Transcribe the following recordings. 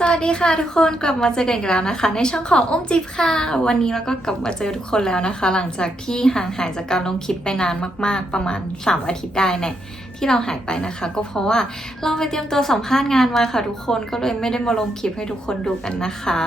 สวัสดีค่ะทุกคนกลับมาเจอกันอีกแล้วนะคะ ในช่องของอุ้มจิบค่ะ วันนี้เราก็กลับมาเจอทุกคนแล้วนะคะ หลังจากที่ห่างหายจากการลงคลิปไปนานมากๆ ประมาณ 3 อาทิตย์ได้เนี่ยที่เราหายไปนะคะ ก็เพราะว่าเราไปเตรียมตัวสัมภาษณ์งานมาค่ะทุกคนก็เลยไม่ได้มาลงคลิปให้ทุกคนดูกันนะคะ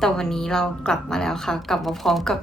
แต่วันนี้เรากลับมาแล้วค่ะ กลับมาพร้อมกับ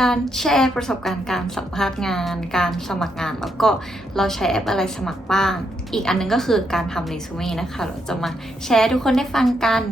การแชร์ประสบการณ์การสัมภาษณ์งาน การสมัครงาน แล้วก็เราใช้แอปอะไรสมัครบ้าง อีกอันหนึงก็คือการทำเรซูเม่นะคะ เราจะมาแชร์ทุกคนได้ฟังกัน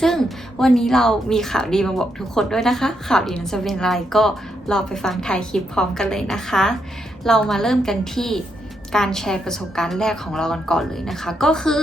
ซึ่งวันนี้เรามีข่าวดีมาบอกทุกคนด้วยนะคะ ข่าวดีนั้นจะเป็นอะไรก็รอไปฟังท้ายคลิปพร้อมกันเลยนะคะ เรามาเริ่มกันที่การแชร์ประสบการณ์แรกของเรากันก่อนเลยนะคะ ก็คือ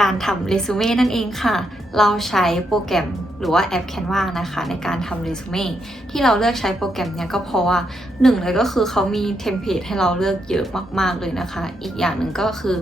การทำเรซูเม่นั่นเองค่ะ เราใช้โปรแกรมหรือว่าแอป Canva นะคะ ในการทำเรซูเม่ที่เราเลือกใช้โปรแกรมเนี้ยก็เพราะว่าหนึ่งเลยก็คือเขามีเทมเพลตให้เราเลือกเยอะมาก ๆ เลยนะคะ อีกอย่างหนึ่งก็คือ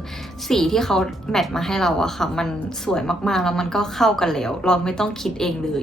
สีที่เขาแมทมาให้เราอะค่ะ มันสวยมากๆ แล้วมันก็เข้ากันแล้ว เราไม่ต้องคิดเองเลย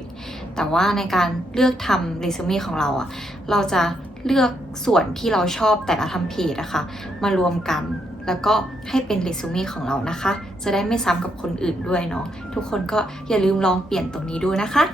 แต่ว่าในการเลือกทำเรซูเม่ของเราอะเราจะ เลือกส่วนที่เราชอบแต่ละทำเพจอะคะ มารวมกัน แล้วก็ให้เป็นเรซูเม่ของเรานะคะ จะได้ไม่ซ้ำกับคนอื่นด้วยเนาะทุกคนก็อย่าลืมลองเปลี่ยนตรงนี้ดูนะคะ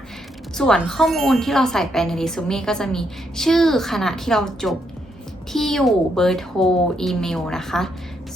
ส่วนข้อมูลที่เราใส่ไปในเรซูเม่ก็จะมีชื่อคณะที่เราจบที่อยู่เบอร์โทรอีเมลนะคะ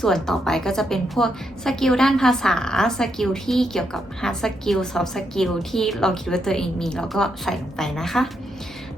ส่วนต่อไปก็จะเป็นพวกสกิลด้านภาษาสกิลที่เกี่ยวกับ hard skill soft skill ที่เราคิดว่าตัวเองมีเราก็ใส่ลงไปนะคะ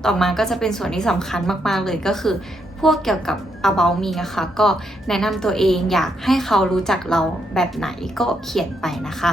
ต่อมาก็จะเป็นส่วนที่สำคัญมากๆเลยก็คือ พวกเกี่ยวกับ about me นะคะ ก็แนะนำตัวเองอยากให้เขารู้จักเราแบบไหนก็เขียนไปนะคะ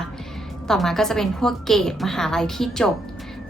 ต่อมาก็จะเป็นพวกเกรดมหาลัยที่จบ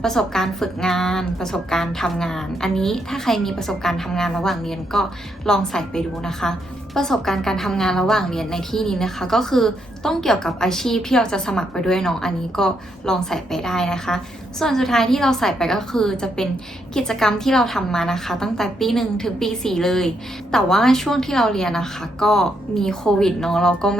ประสบการณ์ฝึกงาน ประสบการณ์ทำงาน อันนี้ถ้าใครมีประสบการณ์ทำงานระหว่างเรียนก็ลองใส่ไปดูนะคะ ประสบการณ์การทำงานระหว่างเรียนในที่นี้นะคะ ก็คือต้องเกี่ยวกับอาชีพที่เราจะสมัครไปด้วยเนาะอันนี้ก็ลองใส่ไปได้นะคะ ส่วนสุดท้ายที่เราใส่ไปก็คือจะเป็นกิจกรรมที่เราทำมานะคะ ตั้งแต่ปีหนึ่งถึงปีสี่เลย แต่ว่าช่วงที่เราเรียนนะคะ ก็มีโควิดเนาะเราก็ไ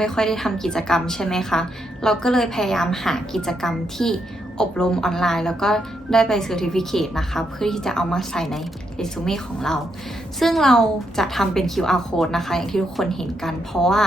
ม่ค่อยได้ทำกิจกรรมใช่ไหมคะเราก็เลยพยายามหากิจกรรมที่ อบรมออนไลน์ แล้วก็ได้ไปเซอร์ติฟิเคตนะคะเพื่อที่จะเอามาใส่ในเรซูเม่ของเรา ซึ่งเราจะทำเป็น QR code นะคะ อย่างที่ทุกคนเห็นกัน เพราะว่า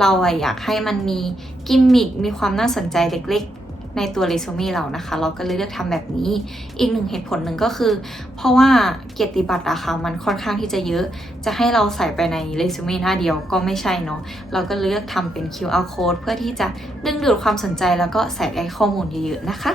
เราอยากให้มันมีกิมมิคมีความน่าสนใจเล็กๆ ในตัวเรซูเม่เรานะคะ เราก็เลยเลือกทำแบบนี้ อีกหนึ่งเหตุผลหนึ่งก็คือ เพราะว่าเกียรติบัตรอะค่ะมันค่อนข้างที่จะเยอะ จะให้เราใส่ไปในเรซูเม่หน้าเดียวก็ไม่ใช่เนาะ เราก็เลือกทำเป็น QR code เพื่อที่จะดึงดูดความสนใจแล้วก็ใส่ได้ข้อมูลเยอะๆนะคะ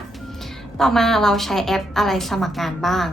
ต่อมาเราใช้แอปอะไรสมัครงานบ้าง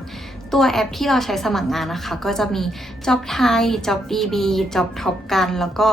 ตัวแอปที่เราใช้สมัครงานนะคะ ก็จะมี Job Thai Job DB Job Top กัน แล้วก็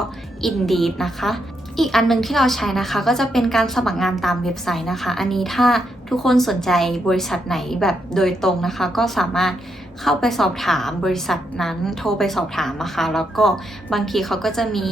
Indeed นะคะ อีกอันหนึงที่เราใช้นะคะก็จะเป็นการสมัครงานตามเว็บไซต์นะคะ อันนี้ถ้าทุกคนสนใจบริษัทไหนแบบโดยตรงนะคะ ก็สามารถเข้าไปสอบถามบริษัทนั้นโทรไปสอบถามนะคะ แล้วก็บางทีเขาก็จะมี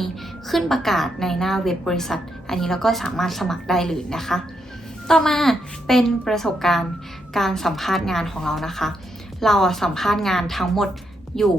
ขึ้นประกาศในหน้าเว็บบริษัท อันนี้เราก็สามารถสมัครได้เลยนะคะ ต่อมาเป็นประสบการณ์การสัมภาษณ์งานของเรานะคะ เราสัมภาษณ์งานทั้งหมดอยู่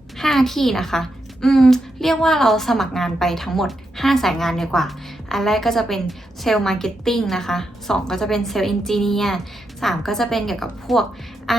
5 ที่นะคะ อืมเรียกว่าเราสมัครงานไปทั้งหมด 5 สายงานดีกว่า อันแรกก็จะเป็นเซลล์มาร์เก็ตติ้งนะคะ 2 ก็จะเป็นเซลล์เอนจิเนียร์3ก็จะเป็นเกี่ยวกับพวก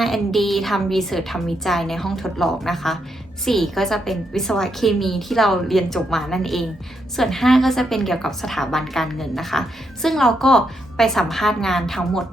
R&D ทำรีเสิร์ชทำวิจัยในห้องทดลองนะคะ 4 ก็จะเป็นวิศวะเคมีที่เราเรียนจบมานั่นเอง ส่วน 5 ก็จะเป็นเกี่ยวกับสถาบันการเงินนะคะ ซึ่งเราก็ไปสัมภาษณ์งานทั้งหมด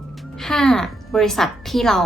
5 บริษัทที่เรา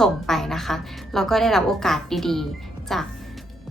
ส่งไปนะคะ เราก็ได้รับโอกาสดีๆ จาก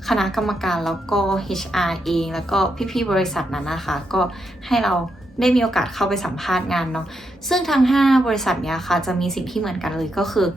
คณะกรรมการแล้วก็ HR เอง แล้วก็พี่ๆบริษัทนั้นนะคะ ก็ให้เราได้มีโอกาสเข้าไปสัมภาษณ์งานเนาะซึ่งทั้ง 5 บริษัทเนี้ยค่ะ จะมีสิ่งที่เหมือนกันเลยก็คือ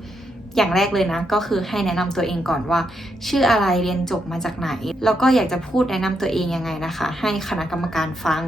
อย่างแรกเลยนะก็คือให้แนะนำตัวเองก่อนว่า ชื่ออะไรเรียนจบมาจากไหน แล้วก็อยากจะพูดแนะนำตัวเองยังไงนะคะ ให้คณะกรรมการฟัง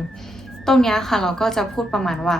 ตรงนี้ค่ะเราก็จะพูดประมาณว่า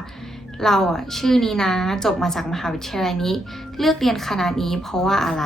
เราอะชื่อนี้นะจบมาจากมหาวิทยาลัยนี้ เลือกเรียนคณะนี้เพราะว่าอะไร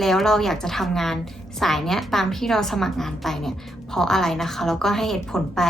แล้วเราอยากจะทำงานสายเนี้ยตามที่เราสมัครงานไปเนี่ยเพราะอะไรนะคะแล้วก็ให้เหตุผลไป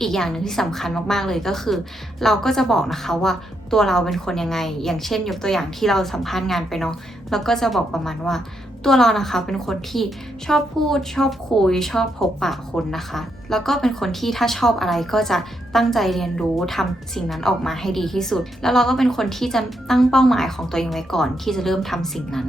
อีกอย่างหนึ่งที่สำคัญมากๆเลยก็คือ เราก็จะบอกนะคะว่าตัวเราเป็นคนยังไง อย่างเช่น ยกตัวอย่างที่เราสัมภาษณ์งานไปเนาะเราก็จะบอกประมาณว่า ตัวเรานะคะเป็นคนที่ชอบพูดชอบคุย ชอบพบปะคนนะคะ แล้วก็เป็นคนที่ถ้าชอบอะไรก็จะตั้งใจเรียนรู้ทำสิ่งนั้นออกมาให้ดีที่สุด แล้วเราก็เป็นคนที่จะตั้งเป้าหมายของตัวเองไว้ก่อนที่จะเริ่มทำสิ่งนั้น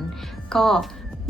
ก็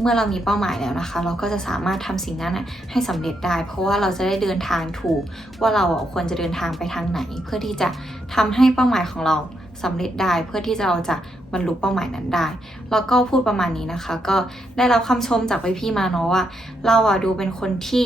เมื่อเรามีเป้าหมายแล้วนะคะ เราก็จะสามารถทำสิ่งนั้นให้สำเร็จได้ เพราะว่าเราจะได้เดินทางถูก ว่าเราควรจะเดินทางไปทางไหน เพื่อที่จะทำให้เป้าหมายของเราสำเร็จได้ เพื่อที่จะเราจะบรรลุเป้าหมายนั้นได้แล้วก็พูดประมาณนี้นะคะ ก็ได้รับคำชมจากพี่ๆมาเนาะว่า เราอะดูเป็นคนที่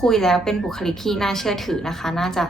คุยแล้วเป็นบุคลิกที่น่าเชื่อถือนะคะ น่าจะ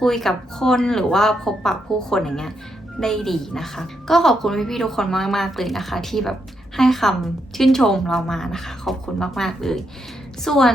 คุยกับคนหรือว่าพบปะผู้คนอย่างเงี้ยได้ดีนะคะ ก็ขอบคุณพี่ๆทุกคนมากๆเลยนะคะ ที่แบบ ให้คำชื่นชมเรามานะคะ ขอบคุณมากๆเลย ส่วน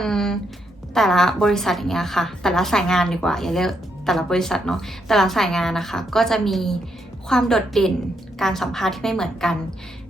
แต่ละบริษัทอย่างเงี้ยค่ะ แต่ละสายงานดีกว่าอย่าเรียกแต่ละบริษัทเนาะแต่ละสายงานนะคะ ก็จะมี ความโดดเด่น การสัมภาษณ์ที่ไม่เหมือนกัน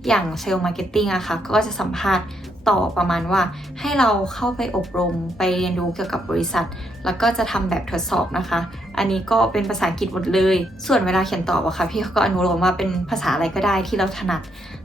อย่างเซลล์มาร์เก็ตติ้งอะค่ะ ก็จะสัมภาษณ์ต่อประมาณว่าให้เราเข้าไปอบรมไปเรียนรู้เกี่ยวกับบริษัท แล้วก็จะทำแบบทดสอบนะคะ อันนี้ก็เป็นภาษาอังกฤษหมดเลย ส่วนเวลาเขียนตอบอะค่ะ พี่เขาก็อนุโลมว่าเป็นภาษาอะไรก็ได้ที่เราถนัด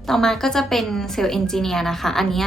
ต่อมาก็จะเป็นเซลล์เอนจิเนียร์นะคะ อันนี้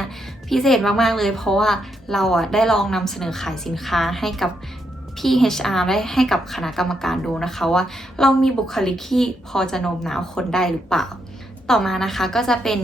พิเศษมาก ๆ เลย เพราะว่าเราอะได้ลองนำเสนอขายสินค้าให้กับ พี่ HR ได้ให้กับคณะกรรมการดูนะคะว่า เรามีบุคลิกที่พอจะโน้มน้าวคนได้หรือเปล่า ต่อมานะคะก็จะเป็น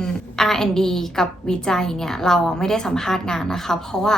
R&D กับวิจัยเนี่ย เราไม่ได้สัมภาษณ์งานนะคะ เพราะว่า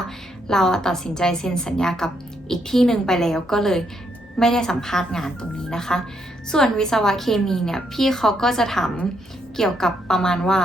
เราตัดสินใจเซ็นสัญญากับอีกที่หนึ่งไปแล้วก็เลยไม่ได้สัมภาษณ์งานตรงนี้นะคะ ส่วนวิศวะเคมีเนี่ย พี่เขาก็จะถามเกี่ยวกับประมาณว่า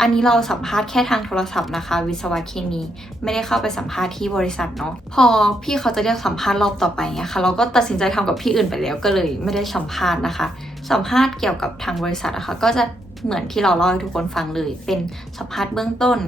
อันนี้เราสัมภาษณ์แค่ทางโทรศัพท์นะคะ วิศวะเคมีไม่ได้เข้าไปสัมภาษณ์ที่บริษัทเนาะพอพี่เขาจะเรียกสัมภาษณ์รอบต่อไปเนี่ยค่ะ เราก็ตัดสินใจทำกับพี่อื่นไปแล้วก็เลยไม่ได้สัมภาษณ์นะคะ สัมภาษณ์เกี่ยวกับทางบริษัทอะคะ่ะก็จะเหมือนที่เราเล่าให้ทุกคนฟังเลย เป็นสัมภาษณ์เบื้องต้น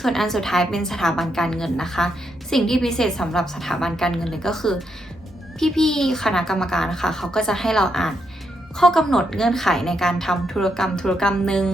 ส่วนอันสุดท้ายเป็นสถาบันการเงินนะคะ สิ่งที่พิเศษสำหรับสถาบันการเงินเลยก็คือ พี่ๆคณะกรรมการนะคะเขาก็จะให้เราอ่านข้อกำหนดเงื่อนไขในการทำธุรกรรมธุรกรรมหนึ่ง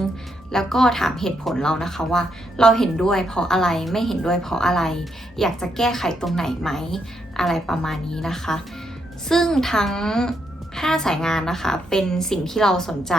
แล้วก็ถามเหตุผลเรานะคะว่า เราเห็นด้วยเพราะอะไรไม่เห็นด้วยเพราะอะไร อยากจะแก้ไขตรงไหนไหม อะไรประมาณนี้นะคะ ซึ่งทั้ง 5 สายงานนะคะ เป็นสิ่งที่เราสนใจ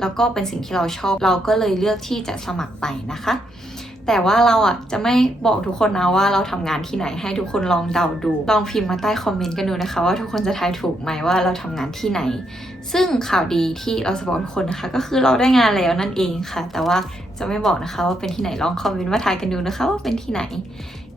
แล้วก็เป็นสิ่งที่เราชอบเราก็เลยเลือกที่จะสมัครไปนะคะ แต่ว่าเราอะจะไม่บอกทุกคนนะว่าเราทำงานที่ไหนให้ทุกคนลองเดาดู ลองพิมพ์มาใต้คอมเมนต์กันดูนะคะ ว่าทุกคนจะทายถูกไหมว่าเราทำงานที่ไหน ซึ่งข่าวดีที่เราจะบอกทุกคนนะคะ ก็คือเราได้งานแล้วนั่นเองค่ะ แต่ว่าจะไม่บอกนะคะว่าเป็นที่ไหนลองคอมเมนต์มาทายกันดูนะคะว่าเป็นที่ไหน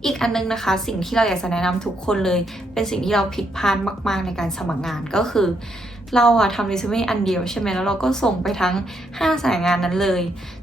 อีกอันนึงนะคะ สิ่งที่เราอยากจะแนะนำทุกคนเลย เป็นสิ่งที่เราผิดพลาดมาก ๆ ในการสมัครงานก็คือ เราอะทำเรซูเม่อันเดียวใช่ไหมแล้วเราก็ส่งไปทั้ง 5 สายงานนั้นเลย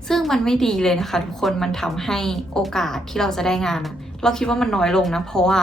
ซึ่งมันไม่ดีเลยนะคะ ทุกคนมันทำให้โอกาสที่เราจะได้งานอะเราคิดว่ามันน้อยลงนะ เพราะว่า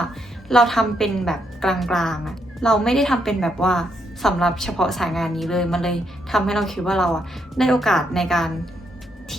เราทำเป็นแบบกลางๆอะเราไม่ได้ทำเป็นแบบว่าสำหรับเฉพาะสายงานนี้เลย มันเลยทำให้เราคิดว่าเราอะได้โอกาสในการ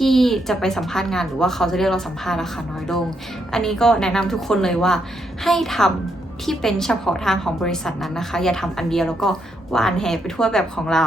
ที่จะไปสัมภาษณ์งานหรือว่าเขาจะเรียกเราสัมภาษณ์นะคะน้อยลง อันนี้ก็แนะนำทุกคนเลยว่าให้ทำที่เป็นเฉพาะทางของบริษัทนั้นนะคะ อย่าทำอันเดียวแล้วก็หวานแหไปทั่วแบบของเรา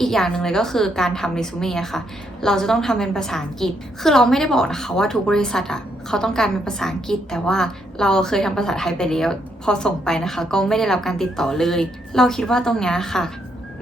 อีกอย่างหนึ่งเลยก็คือการทำเรซูเม่ค่ะ เราจะต้องทำเป็นภาษาอังกฤษ คือเราไม่ได้บอกนะคะว่าทุกบริษัทอะเขาต้องการเป็นภาษาอังกฤษ แต่ว่าเราเคยทำภาษาไทยไปแล้ว พอส่งไปนะคะ ก็ไม่ได้รับการติดต่อเลย เราคิดว่าตรงนี้ค่ะ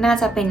น่าจะเป็น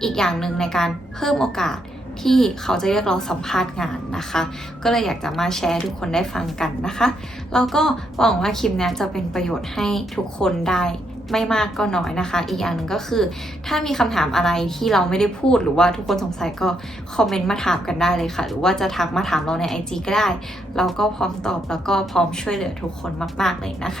อีกอย่างหนึ่งในการเพิ่มโอกาส ที่เขาจะเรียกเราสัมภาษณ์งานนะคะ ก็เลยอยากจะมาแชร์ทุกคนได้ฟังกันนะคะแล้วก็หวังว่าคลิปนี้จะเป็นประโยชน์ให้ทุกคนได้ไม่มากก็น้อยนะคะ อีกอย่างหนึ่งก็คือ ถ้ามีคำถามอะไรที่เราไม่ได้พูดหรือว่าทุกคนสงสัยก็คอมเมนต์มาถามกันได้เลยค่ะ หรือว่าจะทักมาถามเราใน IG ก็ได้ เราก็พร้อมตอบแล้วก็พร้อมช่วยเหลือทุกคนมาก ๆเลยนะค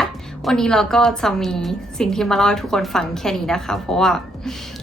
ะ วันนี้เราก็จะมีสิ่งที่มาเล่าให้ทุกคนฟังแค่นี้นะคะ เพราะว่า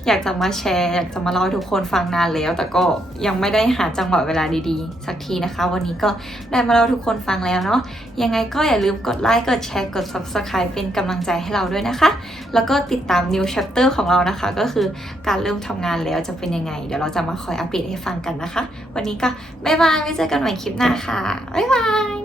อยากจะมาแชร์ อยากจะมาเล่าให้ทุกคนฟังนานแล้ว แต่ก็ยังไม่ได้หาจังหวะเวลาดีๆ สักทีนะคะ วันนี้ก็ได้มาเล่าทุกคนฟังแล้วเนาะยังไงก็อย่าลืมกดไลค์กดแชร์กด subscribe เป็นกำลังใจให้เราด้วยนะคะ แล้วก็ติดตาม new chapter ของเรานะคะ ก็คือการเริ่มทำงานแล้วจะเป็นยังไง เดี๋ยวเราจะมาคอยอัปเดตให้ฟังกันนะคะ วันนี้ก็บ๊ายบายไว้เจอกันใหม่คลิปหน้าค่ะบ๊ายบาย